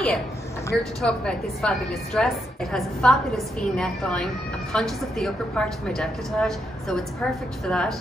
Hiya! I'm here to talk about this fabulous dress. It has a fabulous V neckline. I'm conscious of the upper part of my decolletage, so it's perfect for that.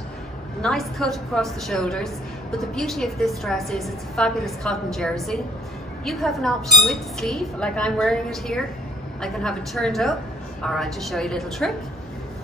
Nice cut across the shoulders, but the beauty of this dress is it's a fabulous cotton jersey. You have an option with the sleeve, like I'm wearing it here. I can have it turned up, or I'll just show you a little trick.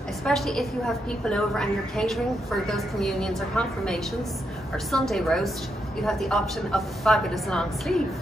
Especially if you have people over and you're catering for those communions or confirmations or Sunday roast, you have the option of a fabulous long sleeve.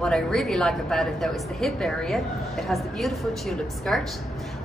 What I really like about it though is the hip area. It has the beautiful tulip skirt.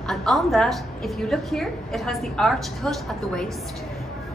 And on that, if you look here, it has the arch cut at the waist.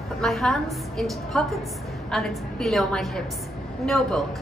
Put my hands into the pockets and it's below my hips. No bulk,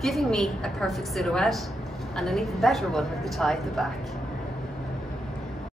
giving me a perfect silhouette and an even better one with the tie at the back.